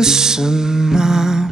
उसमा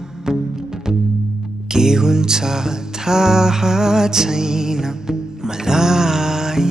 के हुन्छ? थाहा छैन। मलाई।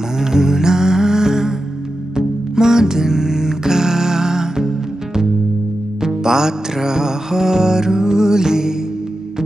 मुना मदनका पात्रहरूले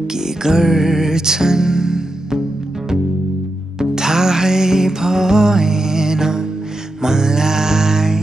के गर्छन्? भएन मलाई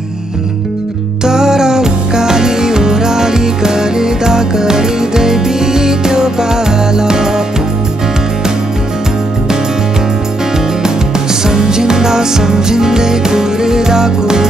तर उकाली ओह्राली गर्दा गर्दै बित्यो बालक सम्झिँदा सम्झिँदै कुर्दा कुर्दै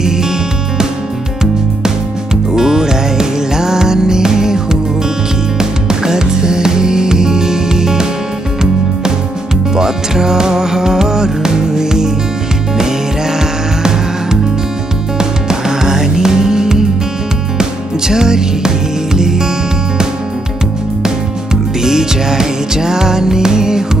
भिजाइ जाने हो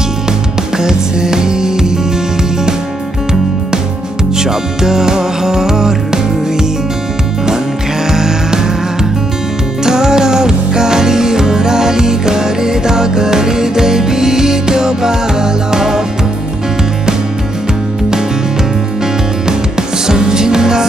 कि कतै शब्दहरू मनका। तर उकाली गर्दा गर्दै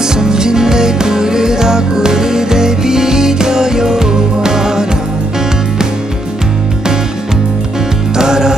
सम्झिँदै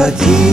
तर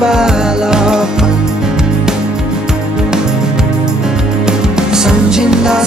बित्यो बालपन सम्झिँदा